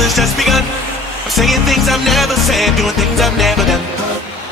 feelings just begun. I'm saying things I've never said, doing things I've never done.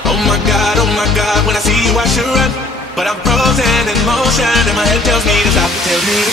Oh my god, oh my god, when I see you, I should run. But I'm frozen in motion, and my head tells me to stop. Tells me to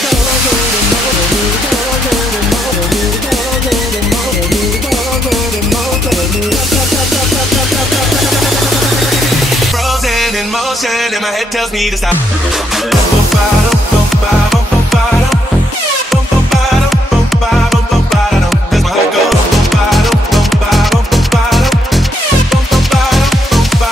Frozen in motion, and my head tells me to stop.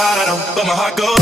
But my heart goes.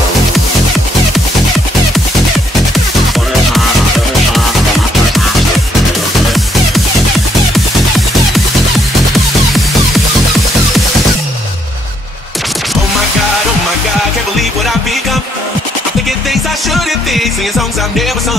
Oh my god, oh my god, can't believe what I've become. I'm thinking things I shouldn't think, singing songs I've never sung.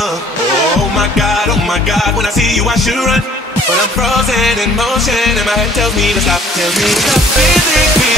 Oh my god, oh my god, when I see you I should run. But I'm frozen in motion and my head tells me to stop, tells me to stop. Feeling,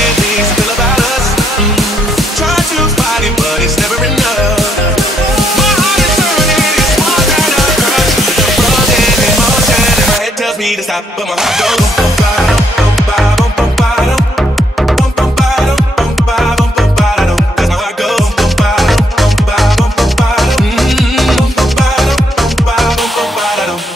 me to stop, but my heart goes.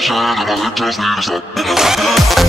saying, and all it tells me is.